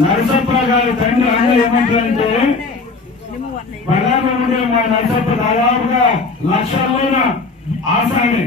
నరసప్ప గారి తండ్రి అన్న ఏమంటారంటే ప్రధానమంత్రి మా నరసప్ప దాదాపుగా లక్షల్లోన ఆశానే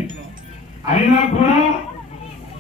అయినా కూడా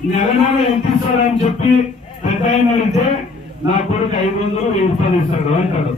నెల నెల ఎంత ఇస్తాడని చెప్పి పెద్ద ఆయన అడిగితే నా కొడుకు ఐదు వందలు వెయ్యి రూపాయలు ఇస్తాడు అంటాడు.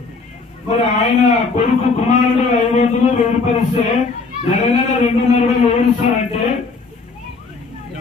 మరి ఆయన కొడుకు కుమారుడు ఐదు వందలు వెయ్యి రూపాయలు ఇస్తే నెల నెల రెండున్నర వేలు ఏడుస్తాడంటే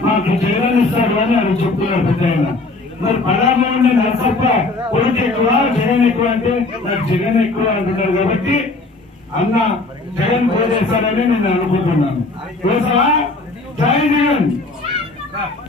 మాకు జగన్ ఇస్తాడు అని ఆయన చెప్తున్నారు పెద్ద ఆయన. మరి పడాలో ఉండే నరసప్ప కొడుకు ఎక్కువ జగన్ ఎక్కువ అంటే నాకు జగన్ ఎక్కువ అంటున్నారు కాబట్టి అన్న జగన్ కోరేస్తాడని నేను అనుకుంటున్నాను. కోసా జై జగన్!